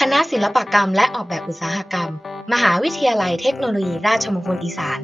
คณะศิลปกรรมและออกแบบอุตสาหกรรม มหาวิทยาลัยเทคโนโลยีราชมงคลอีสาน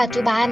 ปัจจุบัน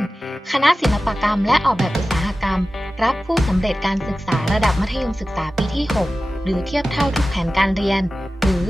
คณะศิลปกรรมและออกแบบอุตสาหกรรม รับผู้สำเร็จการศึกษาระดับมัธยมศึกษาปีที่ 6 หรือเทียบเท่าทุกแผนการเรียน หรือ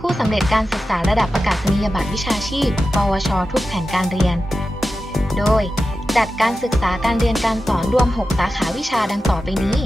ผู้สำเร็จการศึกษาระดับประกาศนียบัตรวิชาชีพ ปวช ทุกแผนการเรียน โดยจัดการศึกษาการเรียนการสอนรวม 6 สาขาวิชาดังต่อไปนี้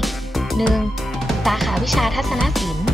1. สาขาวิชาทัศนศิลป์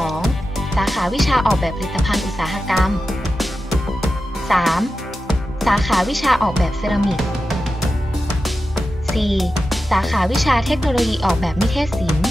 2. สาขาวิชาออกแบบผลิตภัณฑ์อุตสาหกรรม 3. สาขาวิชาออกแบบเซรามิก 4. สาขาวิชาเทคโนโลยีออกแบบนิเทศศิลป์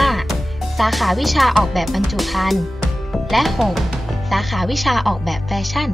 5. สาขาวิชาออกแบบบรรจุภัณฑ์ และ 6. สาขาวิชาออกแบบแฟชั่น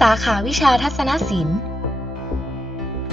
สาขาวิชาทัศนศิลป์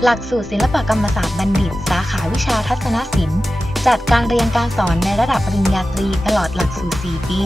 หลักสูตรศิลปกรรมศาสตร์บัณฑิต สาขาวิชาทัศนศิลป์ จัดการเรียนการสอนในระดับปริญญาตรีตลอดหลักสูตร 4 ปี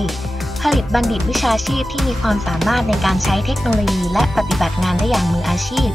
ผลิตบัณฑิตวิชาชีพที่มีความสามารถในการใช้เทคโนโลยี และปฏิบัติงานได้อย่างมืออาชีพ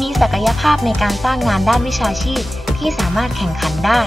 มีศักยภาพในการสร้างงานด้านวิชาชีพที่สามารถแข่งขันได้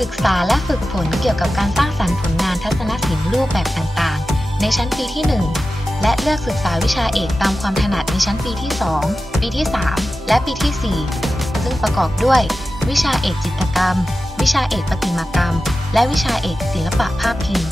ศึกษาและฝึกฝนเกี่ยวกับการสร้างสรรค์ผลงานทัศนศิลป์รูปแบบต่างๆ ในชั้นปีที่ 1 และเลือกศึกษาวิชาเอกตามความถนัดในชั้นปีที่ 2 ปีที่ 3 และปีที่ 4 ซึ่งประกอบด้วย วิชาเอกจิตรกรรม วิชาเอกประติมากรรม และวิชาเอกศิลปะภาพพิมพ์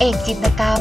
เอกจิตรกรรม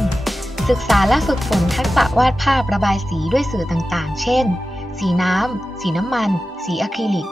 ศึกษาและฝึกฝนทักษะวาดภาพระบายสีด้วยสื่อต่างๆ เช่น สีน้ำ สีน้ำมัน สีอะคริลิก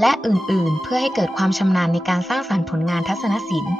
และอื่นๆ เพื่อให้เกิดความชำนาญในการสร้างสรรค์ผลงานทัศนศิลป์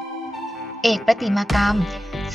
เอกประติมากรรม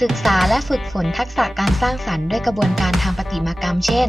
ศึกษาและฝึกฝนทักษะการสร้างสรรค์ด้วยกระบวนการทางประติมากรรม เช่น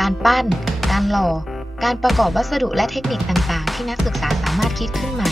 การปั้น การหล่อ การประกอบวัสดุและเทคนิคต่างๆ ที่นักศึกษาสามารถคิดขึ้นใหม่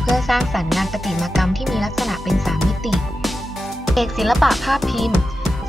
เพื่อสร้างสรรค์งานประติมากรรมที่มีลักษณะเป็นสามมิติ เอกศิลปะภาพพิมพ์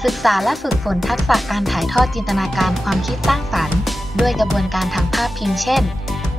ศึกษาและฝึกฝนทักษะการถ่ายทอดจินตนาการความคิดสร้างสรรค์ ด้วยกระบวนการทางภาพพิมพ์ เช่น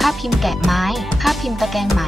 ภาพพิมพ์แกะไม้ ภาพพิมพ์ตะแกรงไหม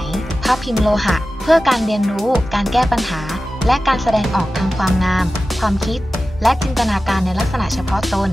ภาพพิมพ์โลหะ เพื่อการเรียนรู้ การแก้ปัญหา และการแสดงออกทางความงาม ความคิด และจินตนาการในลักษณะเฉพาะตน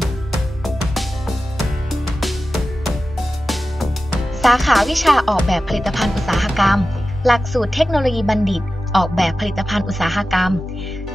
สาขาวิชาออกแบบผลิตภัณฑ์อุตสาหกรรม หลักสูตรเทคโนโลยีบัณฑิต ออกแบบผลิตภัณฑ์อุตสาหกรรม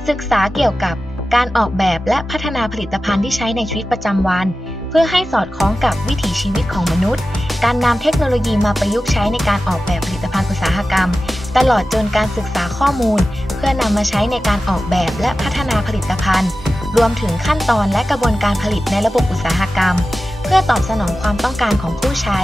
ศึกษาเกี่ยวกับการออกแบบและพัฒนาผลิตภัณฑ์ที่ใช้ในชีวิตประจำวัน เพื่อให้สอดคล้องกับวิถีชีวิตของมนุษย์ การนำเทคโนโลยีมาประยุกต์ใช้ในการออกแบบผลิตภัณฑ์อุตสาหกรรม ตลอดจนการศึกษาข้อมูล เพื่อนำมาใช้ในการออกแบบและพัฒนาผลิตภัณฑ์ รวมถึงขั้นตอนและกระบวนการผลิตในระบบอุตสาหกรรม เพื่อตอบสนองความต้องการของผู้ใช้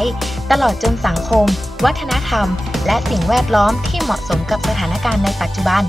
ตลอดจนสังคม วัฒนธรรม และสิ่งแวดล้อมที่เหมาะสมกับสถานการณ์ในปัจจุบัน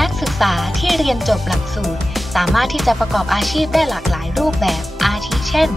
นักศึกษาที่เรียนจบหลักสูตร สามารถที่จะประกอบอาชีพได้หลากหลายรูปแบบอาทิเช่น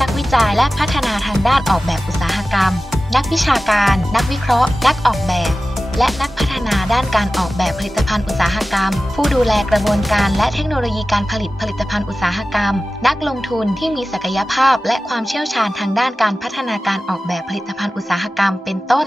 นักวิจัยและพัฒนาทางด้านออกแบบอุตสาหกรรม นักวิชาการ นักวิเคราะห์ นักออกแบบ และนักพัฒนาด้านการออกแบบผลิตภัณฑ์อุตสาหกรรม ผู้ดูแลกระบวนการและเทคโนโลยีการผลิตผลิตภัณฑ์อุตสาหกรรม นักลงทุนที่มีศักยภาพ และความเชี่ยวชาญทางด้านการพัฒนาการออกแบบผลิตภัณฑ์อุตสาหกรรม เป็นต้น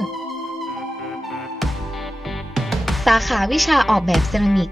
สาขาวิชาออกแบบเซรามิก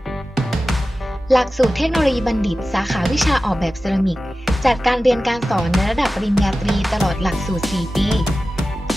หลักสูตรเทคโนโลยีบัณฑิต สาขาวิชาออกแบบเซรามิก จัดการเรียนการสอนในระดับปริญญาตรีตลอดหลักสูตร 4 ปี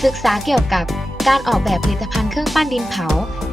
ศึกษาเกี่ยวกับการออกแบบผลิตภัณฑ์เครื่องปั้นดินเผา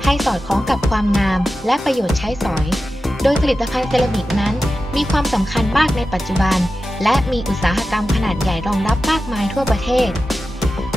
ให้สอดคล้องกับความงาม และประโยชน์ใช้สอย โดยผลิตภัณฑ์เซรามิกนั้น มีความสำคัญมากในปัจจุบัน และมีอุตสาหกรรมขนาดใหญ่รองรับมากมายทั่วประเทศ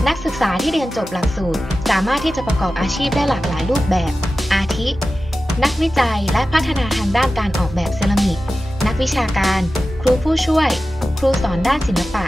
นักศึกษาที่เรียนจบหลักสูตร สามารถที่จะประกอบอาชีพได้หลากหลายรูปแบบ อาทิ นักวิจัยและพัฒนาทางด้านการออกแบบเซรามิก นักวิชาการ ครูผู้ช่วย ครูสอนด้านศิลปะ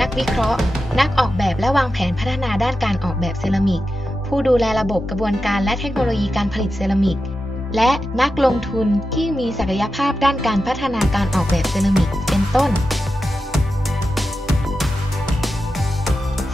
นักวิเคราะห์ นักออกแบบและวางแผนพัฒนาด้านการออกแบบเซรามิก ผู้ดูแลระบบกระบวนการและเทคโนโลยีการผลิตเซรามิก และนักลงทุนที่มีศักยภาพด้านการพัฒนาการออกแบบเซรามิก เป็นต้น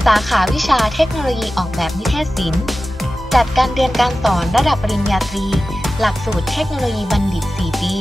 สาขาวิชาเทคโนโลยีออกแบบนิเทศศิลป์จัดการเรียนการสอนระดับปริญญาตรี หลักสูตรเทคโนโลยีบัณฑิต 4 ปี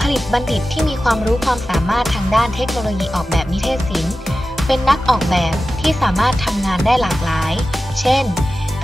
ผลิตบัณฑิตที่มีความรู้ความสามารถทางด้านเทคโนโลยีออกแบบนิเทศศิลป์ เป็นนักออกแบบที่สามารถทำงานได้หลากหลาย เช่น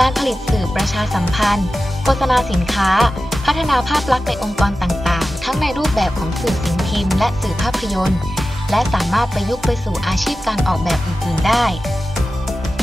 การผลิตสื่อประชาสัมพันธ์ โฆษณาสินค้า พัฒนาภาพลักษณ์ในองค์กรต่างๆ ทั้งในรูปแบบของสื่อสิ่งพิมพ์ และสื่อภาพยนตร์ และสามารถประยุกต์ไปสู่อาชีพการออกแบบอื่นๆ ได้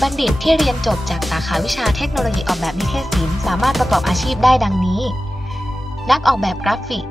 บัณฑิตที่เรียนจบจากสาขาวิชาเทคโนโลยีออกแบบนิเทศศิลป์สามารถประกอบอาชีพได้ดังนี้ นักออกแบบกราฟิก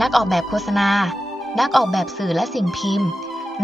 นักออกแบบโฆษณา นักออกแบบสื่อและสิ่งพิมพ์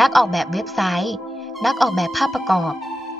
นักออกแบบเว็บไซต์ นักออกแบบภาพประกอบ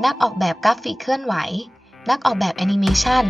นักออกแบบกราฟิกเคลื่อนไหว นักออกแบบแอนิเมชัน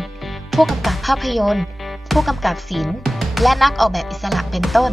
ผู้กำกับภาพยนตร์ ผู้กำกับศิลป์ และนักออกแบบอิสระเป็นต้น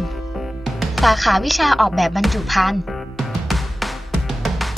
สาขาวิชาออกแบบบรรจุภัณฑ์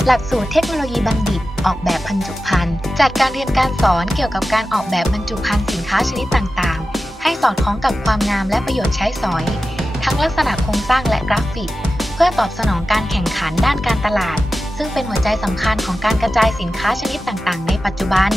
หลักสูตรเทคโนโลยีบัณฑิต ออกแบบบรรจุภัณฑ์จัดการเรียนการสอนเกี่ยวกับการออกแบบบรรจุภัณฑ์สินค้าชนิดต่างๆ ให้สอดคล้องกับความงามและประโยชน์ใช้สอย ทั้งลักษณะโครงสร้างและกราฟิก เพื่อตอบสนองการแข่งขันด้านการตลาด ซึ่งเป็นหัวใจสำคัญของการกระจายสินค้าชนิดต่างๆ ในปัจจุบัน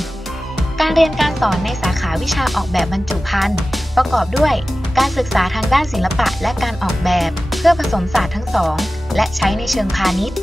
การเรียนการสอนในสาขาวิชาออกแบบบรรจุภัณฑ์ประกอบด้วย การศึกษาทางด้านศิลปะและการออกแบบ เพื่อผสมศาสตร์ทั้งสอง และใช้ในเชิงพาณิชย์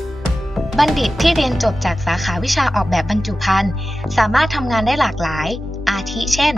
บัณฑิตที่เรียนจบจากสาขาวิชาออกแบบบรรจุภัณฑ์สามารถทำงานได้หลากหลาย อาทิเช่น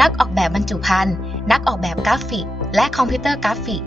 นักออกแบบบรรจุภัณฑ์นักออกแบบกราฟิก และคอมพิวเตอร์กราฟิก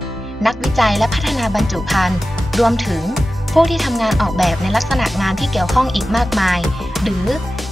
นักวิจัยและพัฒนาบรรจุภัณฑ์รวมถึง ผู้ที่ทำงานออกแบบในลักษณะงานที่เกี่ยวข้องอีกมากมาย หรือ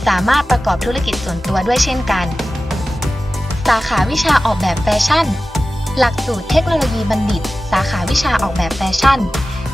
สามารถประกอบธุรกิจส่วนตัวด้วยเช่นกัน สาขาวิชาออกแบบแฟชั่น หลักสูตรเทคโนโลยีบัณฑิต สาขาวิชาออกแบบแฟชั่น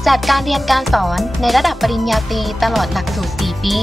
จัดการเรียนการสอนในระดับปริญญาตรีตลอดหลักสูตร 4 ปี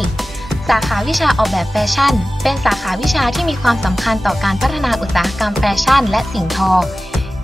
สาขาวิชาออกแบบแฟชั่น เป็นสาขาวิชาที่มีความสำคัญต่อการพัฒนาอุตสาหกรรมแฟชั่น และสิ่งทอ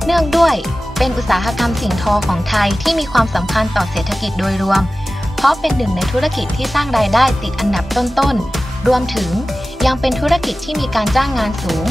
เนื่องด้วย เป็นอุตสาหกรรมสิ่งทอของไทยที่มีความสำคัญต่อเศรษฐกิจโดยรวม เพราะเป็นหนึ่งในธุรกิจที่สร้างรายได้ติดอันดับต้นๆ รวมถึงยังเป็นธุรกิจที่มีการจ้างงานสูง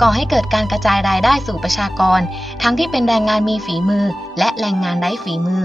ก่อให้เกิดการกระจายรายได้สู่ประชากร ทั้งที่เป็นแรงงานมีฝีมือ และแรงงานไร้ฝีมือ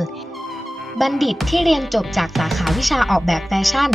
บัณฑิตที่เรียนจบจากสาขาวิชาออกแบบแฟชั่น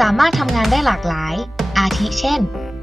สามารถทำงานได้หลากหลาย อาทิเช่น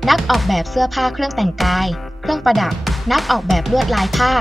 นักออกแบบเสื้อผ้าเครื่องแต่งกาย เครื่องประดับ นักออกแบบลวดลายผ้า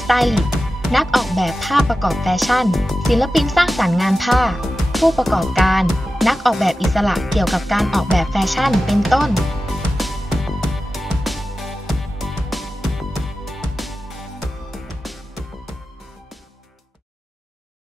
สไตลิสต์ นักออกแบบภาพประกอบแฟชั่น ศิลปินสร้างสรรค์งานผ้า ผู้ประกอบการ นักออกแบบอิสระเกี่ยวกับการออกแบบแฟชั่น เป็นต้น